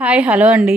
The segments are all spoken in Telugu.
హాయ్ హలో అండి.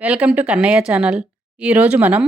Welcome to Kannaiah channel. ఈరోజు మనం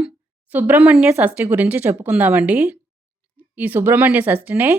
సుబ్రహ్మణ్య షష్ఠి గురించి చెప్పుకుందామండి. ఈ సుబ్రహ్మణ్య షష్ఠినే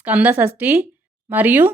స్కంద షష్ఠి మరియు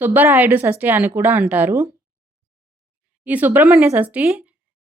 సుబ్బరాయుడు షష్ఠి అని కూడా అంటారు. ఈ సుబ్రహ్మణ్య షష్ఠి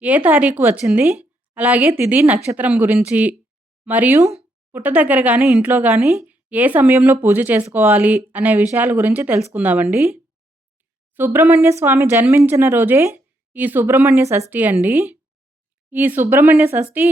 ఏ తారీఖు వచ్చింది? అలాగే తిది నక్షత్రం గురించి మరియు పుట్ట దగ్గర కానీ ఇంట్లో కానీ ఏ సమయంలో పూజ చేసుకోవాలి అనే విషయాల గురించి తెలుసుకుందామండి. సుబ్రహ్మణ్య స్వామి జన్మించిన రోజే ఈ సుబ్రహ్మణ్య షష్ఠి అండి. ఈ సుబ్రహ్మణ్య షష్ఠి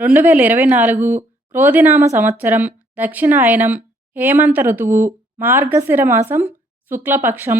రెండు వేల ఇరవై నాలుగు క్రోధినామ సంవత్సరం దక్షిణాయనం హేమంత ఋతువు మార్గశిర మాసం శుక్లపక్షం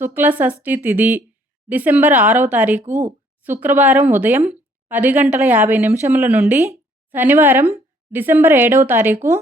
శుక్ల షష్ఠి తిథి డిసెంబర్ ఆరవ తారీఖు శుక్రవారం ఉదయం పది గంటల యాభై నిమిషముల నుండి శనివారం డిసెంబర్ ఏడవ తారీఖు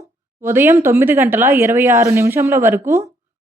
ఉదయం తొమ్మిది గంటల ఇరవై ఆరు నిమిషముల వరకు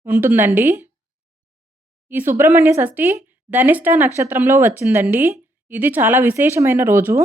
ఉంటుందండి. ఈ సుబ్రహ్మణ్య షష్ఠి ధనిష్ట నక్షత్రంలో వచ్చిందండి. ఇది చాలా విశేషమైన రోజు.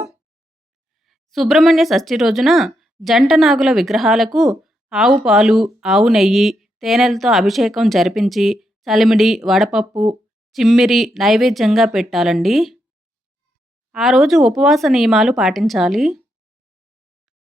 సుబ్రహ్మణ్య షష్ఠి రోజున జంట నాగుల విగ్రహాలకు ఆవు పాలు ఆవు నెయ్యి తేనెలతో అభిషేకం జరిపించి చలిమిడి వడపప్పు చిమ్మిరి నైవేద్యంగా పెట్టాలండి. ఆ రోజు ఉపవాస నియమాలు పాటించాలి.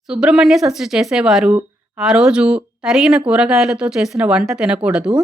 సుబ్రహ్మణ్య షష్ఠి చేసేవారు ఆ రోజు తరిగిన కూరగాయలతో చేసిన వంట తినకూడదు.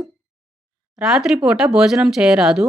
రాత్రిపూట భోజనం చేయరాదు.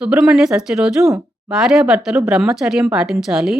సుబ్రహ్మణ్య షష్ఠి రోజు భార్యాభర్తలు బ్రహ్మచర్యం పాటించాలి.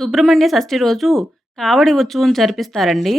సుబ్రహ్మణ్య షష్ఠి రోజు కావడి ఉత్సవం జరిపిస్తారండి.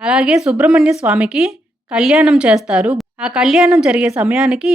అలాగే సుబ్రహ్మణ్య స్వామికి కళ్యాణం చేస్తారు. ఆ కళ్యాణం జరిగే సమయానికి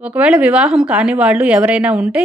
ఒకవేళ వివాహం కాని వాళ్ళు ఎవరైనా ఉంటే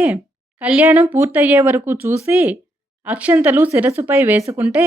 కళ్యాణం పూర్తయ్యే వరకు చూసి అక్షంతలు శిరస్సుపై వేసుకుంటే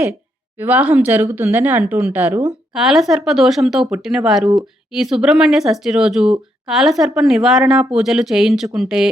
వివాహం జరుగుతుందని అంటూ ఉంటారు. కాలసర్ప దోషంతో పుట్టినవారు ఈ సుబ్రహ్మణ్య షష్ఠి రోజు కాలసర్ప నివారణ పూజలు చేయించుకుంటే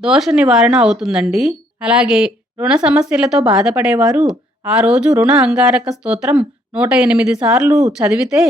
దోష నివారణ అవుతుందండి. అలాగే రుణ సమస్యలతో బాధపడేవారు ఆ రోజు రుణ అంగారక స్తోత్రం నూట ఎనిమిది సార్లు చదివితే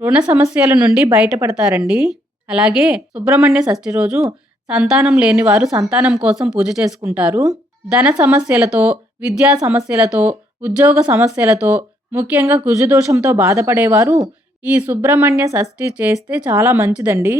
రుణ సమస్యల నుండి బయటపడతారండి. అలాగే సుబ్రహ్మణ్య షష్ఠి రోజు సంతానం లేని వారు సంతానం కోసం పూజ చేసుకుంటారు. ధన సమస్యలతో విద్యా సమస్యలతో ఉద్యోగ సమస్యలతో ముఖ్యంగా కుజుదోషంతో బాధపడేవారు ఈ సుబ్రహ్మణ్య షష్ఠి చేస్తే చాలా మంచిదండి.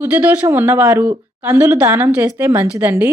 కుజదోషం ఉన్నవారు కందులు దానం చేస్తే మంచిదండి.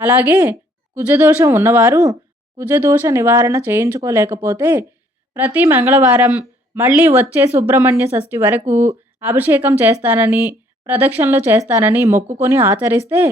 అలాగే కుజదోషం ఉన్నవారు కుజదోష నివారణ చేయించుకోలేకపోతే ప్రతి మంగళవారం మళ్ళీ వచ్చే సుబ్రహ్మణ్య షష్ఠి వరకు అభిషేకం చేస్తానని ప్రదక్షిణలు చేస్తానని మొక్కుకొని ఆచరిస్తే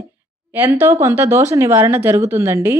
ఎంతో కొంత దోష నివారణ జరుగుతుందండి.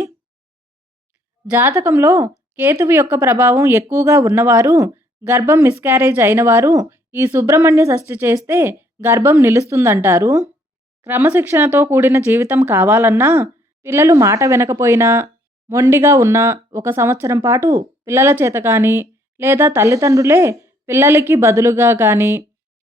జాతకంలో కేతువు యొక్క ప్రభావం ఎక్కువగా ఉన్నవారు గర్భం మిస్క్యారేజ్ అయినవారు ఈ సుబ్రహ్మణ్య షష్ఠి చేస్తే గర్భం నిలుస్తుందంటారు. క్రమశిక్షణతో కూడిన జీవితం కావాలన్నా పిల్లలు మాట వినకపోయినా మొండిగా ఉన్న ఒక సంవత్సరం పాటు పిల్లల చేత కానీ లేదా తల్లిదండ్రులే పిల్లలకి బదులుగా కానీ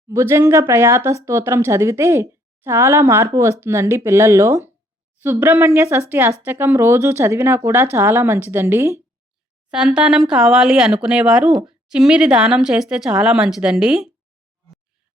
భుజంగ ప్రయాత స్తోత్రం చదివితే చాలా మార్పు వస్తుందండి పిల్లల్లో. సుబ్రహ్మణ్య షష్ఠి అష్టకం రోజు చదివినా కూడా చాలా మంచిదండి. సంతానం కావాలి అనుకునేవారు చిమ్మిరి దానం చేస్తే చాలా మంచిదండి.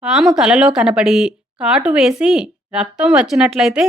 పాము కలలో కనపడి కాటు వేసి రక్తం వచ్చినట్లయితే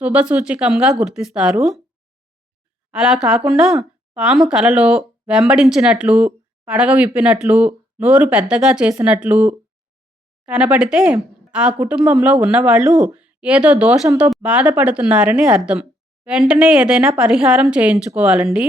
శుభసూచికంగా గుర్తిస్తారు. అలా కాకుండా పాము కలలో వెంబడించినట్లు పడగ విప్పినట్లు నోరు పెద్దగా చేసినట్లు కనపడితే ఆ కుటుంబంలో ఉన్నవాళ్ళు ఏదో దోషంతో బాధపడుతున్నారని అర్థం. వెంటనే ఏదైనా పరిహారం చేయించుకోవాలండి.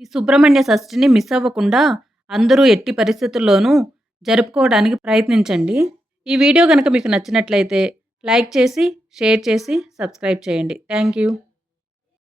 ఈ సుబ్రహ్మణ్య షష్ఠిని మిస్ అవ్వకుండా అందరూ ఎట్టి పరిస్థితుల్లోనూ జరుపుకోవడానికి ప్రయత్నించండి. ఈ వీడియో కనుక మీకు నచ్చినట్లయితే లైక్ చేసి షేర్ చేసి సబ్స్క్రైబ్ చేయండి. Thank you.